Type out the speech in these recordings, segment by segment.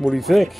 What do you think?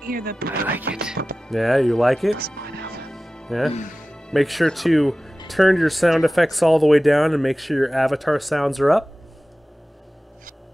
Hear the I like it. Yeah, you like it? It's mine. Yeah. Make sure to turn your sound effects all the way down and make sure your avatar sounds are up.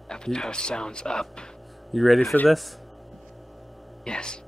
Avatar sounds up. You ready for this? Yes.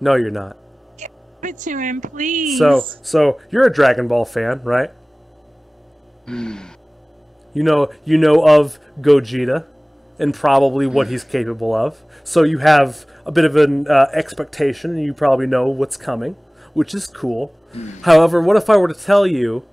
No, you're not. Give it to him, please. So, so you're a Dragon Ball fan, right? Hmm. You know, you know of Gogeta and probably what he's capable of. So you have a bit of an uh, expectation, and you probably know what's coming, which is cool. However, what if I were to tell you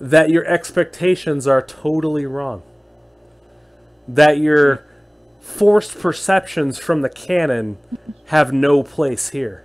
that your expectations are totally wrong? That your forced perceptions from the canon have no place here.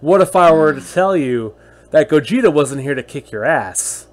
What if I were to tell you that Gogeta wasn't here to kick your ass?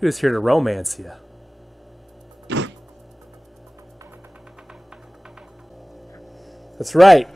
He was here to romance you. That's right.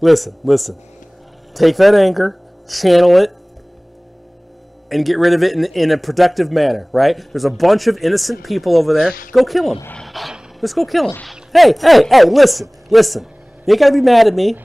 Listen, listen. Take that anger, channel it, and get rid of it in, in a productive manner, right? There's a bunch of innocent people over there. Go kill them. Let's go kill them. Hey, hey, hey, listen, listen. You ain't gotta be mad at me.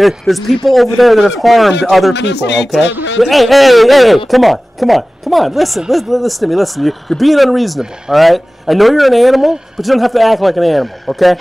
There, there's people over there that have harmed other people, okay? Hey, hey, hey, hey, come on, come on, come on, listen, listen, listen to me, listen. You, you're being unreasonable, alright? I know you're an animal, but you don't have to act like an animal, okay?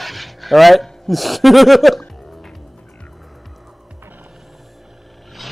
Alright?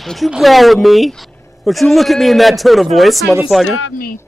don't you growl at me. Don't you look at me in that tone of voice, motherfucker.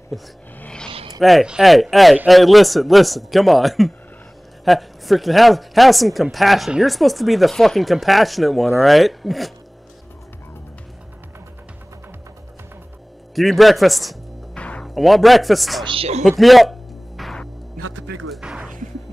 Hey, hey, hey, hey, listen, listen, come on. Ha- Freaking have have some compassion. You're supposed to be the fucking compassionate one, alright? Give me breakfast. I want breakfast. Oh shit. Hook me up. Not the piglet.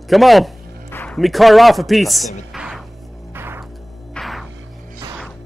Come on. Let me carve off a piece. Damn.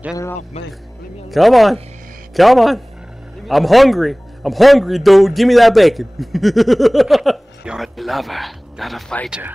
Get it off me. Leave me alone. Come on. Come on. I'm hungry. I'm hungry, dude. Give me that bacon. You're a lover, not a fighter.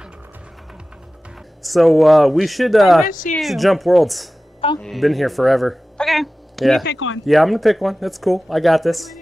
So uh, we should I uh, miss you. should jump worlds. Oh, Been here forever. okay. Can Yeah. you pick one? Yeah, I'm gonna pick one. That's cool. I got this.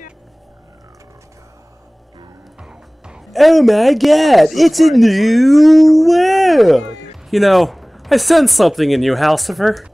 Oh my god, it's a new world! You know, I sense something in you, Halcifer.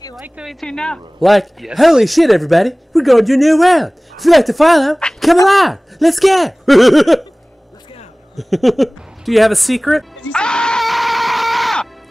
You like the way it turned out? Like, Yes. holy shit, everybody, we're going to a new world. If you'd like to follow, come along. Let's go. Let's go. Do you have a secret?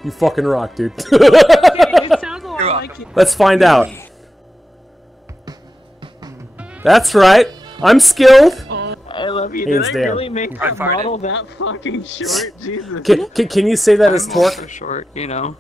Did you fucking rock, dude. it sounds a lot like you. Let's find out. That's right. I'm skilled. I love you. Hands Did I down. really make I that model that fucking short? Jesus. Can, can, can you say that as Torque? Short, you know.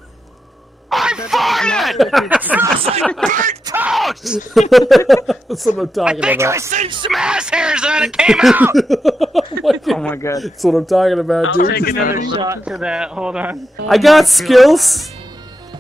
I farted! it smells like burnt toast! That's what I'm I talking think I about. singed some ass hairs and then it came out! Oh my god. That's what I'm talking about, I'll dude. take another shot to that. Hold on. I got skills.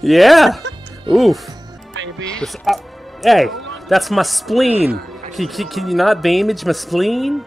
Yeah. Oof. Baby. This- uh, hey, that's my spleen. Can, can, can you not damage my spleen?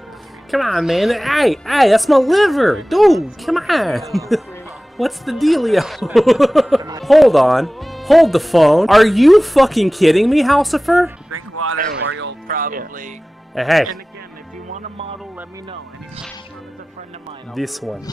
Come on, man. Hey, hey, that's my liver. Dude, come on. What's the dealio? Hold on. Hold the phone. Are you fucking kidding me, Halcifer? Drink water or you'll probably. Hey, hey, And again, if you want a model, let me know. And if with a friend of mine, I'll this one.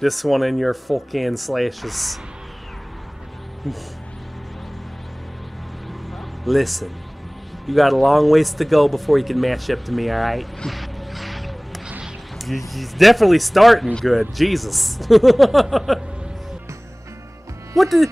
This one in your fucking slashes. Listen, you got a long ways to go before you can match up to me, alright? He's definitely starting good, Jesus. what did.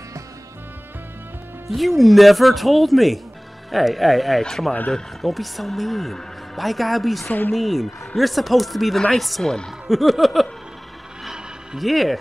You never told me! Hey, hey, hey, come on. Don't be so mean. Why gotta be so mean? You're supposed to be the nice one. yeah.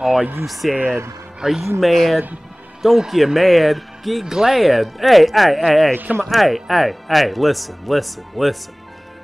Are you sad? Are you mad? Don't get mad. Get glad. Hey, hey, hey, hey, come on. Hey, hey, hey, listen, listen, listen.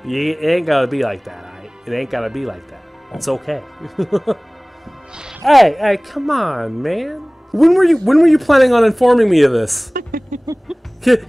You ain't gotta be like that? It ain't gotta be like that. It's oh. okay. hey, hey, come on, man. When were you when were you planning on informing me of this?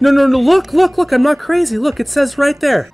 No, no, no, look, look, look, I'm not crazy. Look, it says right there.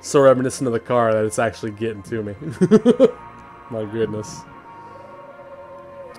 So reminiscent of the car that it's actually getting to me. My goodness.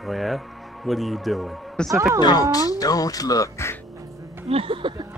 Oh yeah? What are you doing? Specifically. Don't, don't look.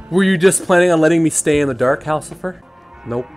Were you just planning on letting me stay in the dark, Halcifer? Nope.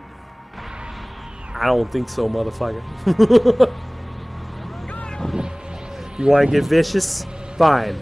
I don't think so, motherfucker. you want to get vicious? Fine.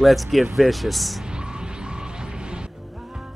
Let's get vicious.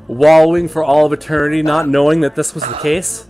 Wallowing for all of eternity, not knowing that this was the case?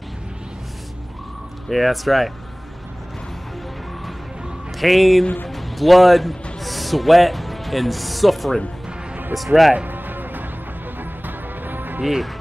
Yeah, that's right. Pain, blood, sweat, and suffering. That's right. Yeah.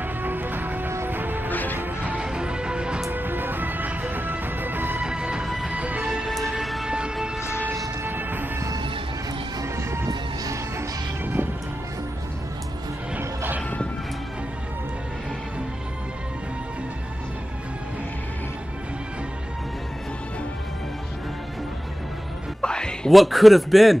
What could have been?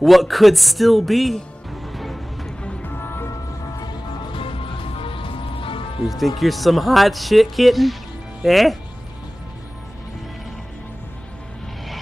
What could still be? You think you're some hot shit, kitten? Eh?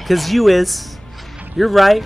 Cause you is. You're right.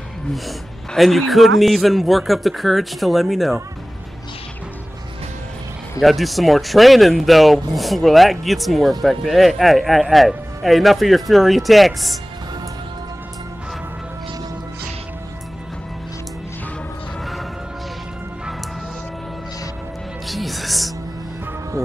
And you couldn't even work up the courage to let me know. You gotta do some more training though before that gets more effective. Hey, hey, hey, hey. Hey, enough of your fury attacks.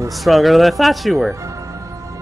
A stronger than I thought you were.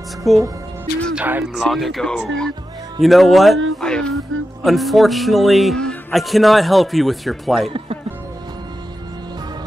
It's cool. Time long ago. You know what? I have Unfortunately, I cannot help you with your plight.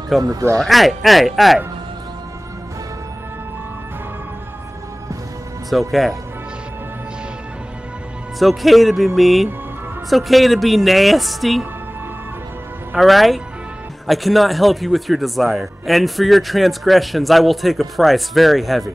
Come to draw. Hey, hey, hey! It's okay. It's okay to be mean. It's okay to be nasty. Alright? I cannot help you with your desire. And for your transgressions, I will take a price very heavy.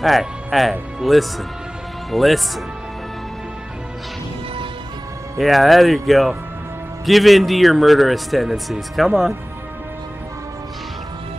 Hey, hey, listen. Listen. Yeah, there you go. Give in to your murderous tendencies. Come on.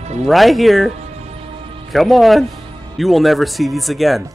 I'm right here. Come on. You will never see these again.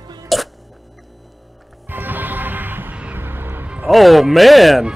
Oh, man.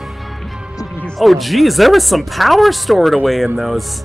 Oh, geez, there was some power stored away in those.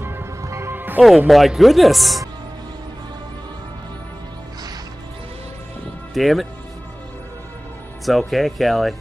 Oh, my goodness. Damn it. It's okay, Kelli.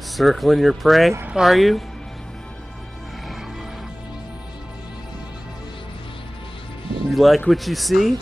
Circling your prey, are you? You like what you see?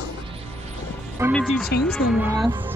When did you change them last?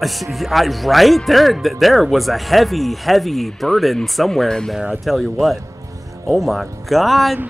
I I, right there, there was a heavy, heavy burden somewhere in there. I tell you what. Oh my God!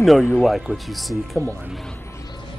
You know you like what you see. Come on now.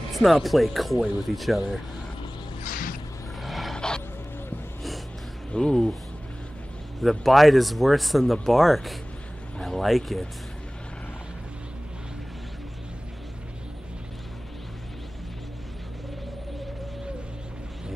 Let's not play coy with each other. Ooh, the bite is worse than the bark. I like it.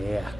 Yeah.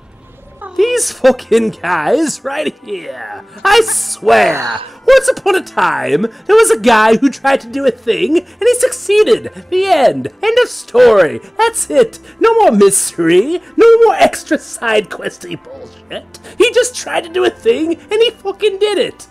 These fucking guys right here. I swear, once upon a time, there was a guy who tried to do a thing, and he succeeded. The end. End of story. That's it. No more mystery. No more extra side questy bullshit. He just tried to do a thing, and he fucking did it.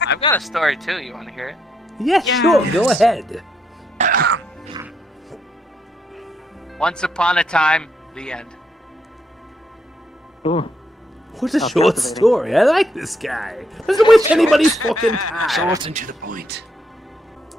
I've got a story too. You want to hear it? Yeah, sure. Go ahead. Once upon a time, the end. Ooh. What a Sounds short story. I like this guy. Doesn't waste anybody's fucking time. short and to the point.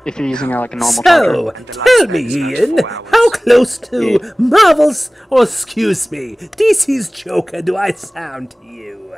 If you're using like a normal So, tell me, lifespan is about Ian, how close to Yeah. Marvel's, or excuse me, DC's Joker do I sound to you?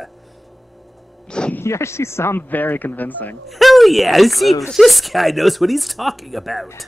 you actually sound very convincing. Hell yeah, see, this guy knows what he's talking about.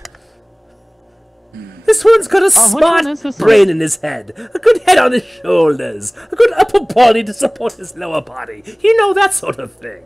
This one's got a Oh, smart one is this brain in his head, a good head on his shoulders, a good upper body to support his lower body. You know, that sort of thing.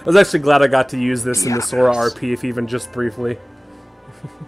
I was actually glad I got to use this in the Sora RP, if even just briefly.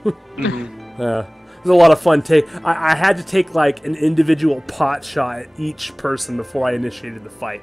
Mm-hmm. Yeah. It was a lot of fun. Take I, I had to take like an individual pot shot at each person before I initiated the fight,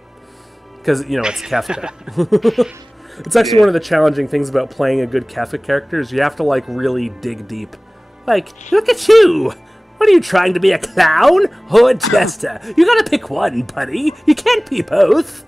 because you know it's Kefka. it's actually one of the challenging things about playing a good Kefka character is you have to like really dig deep. Like, look at you! What are you trying to be a clown or a jester? You gotta pick one, buddy. You can't be both.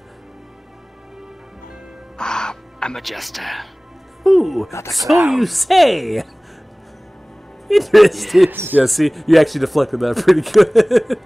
Ah, I'm a jester. Ooh, so clown. you say. Interesting. Yeah, see, you actually deflected that pretty good.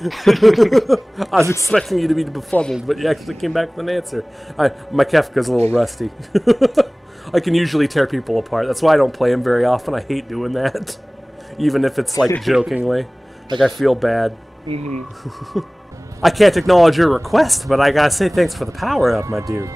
I was expecting you to be befuddled, but you actually came back with an answer. I, my Kefka's a little rusty. I can usually tear people apart. That's why I don't play him very often. I hate doing that, even if it's like jokingly. Like I feel bad. I can't acknowledge your request, but I gotta say thanks for the power up, my dude.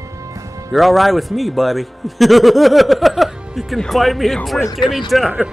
You're all right with me, buddy. you can buy me a drink anytime.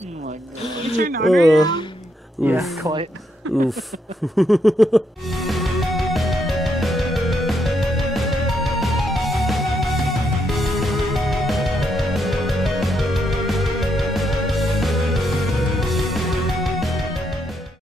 Oh my god. Is your daughter Uh, now? Yeah, quite. Oof.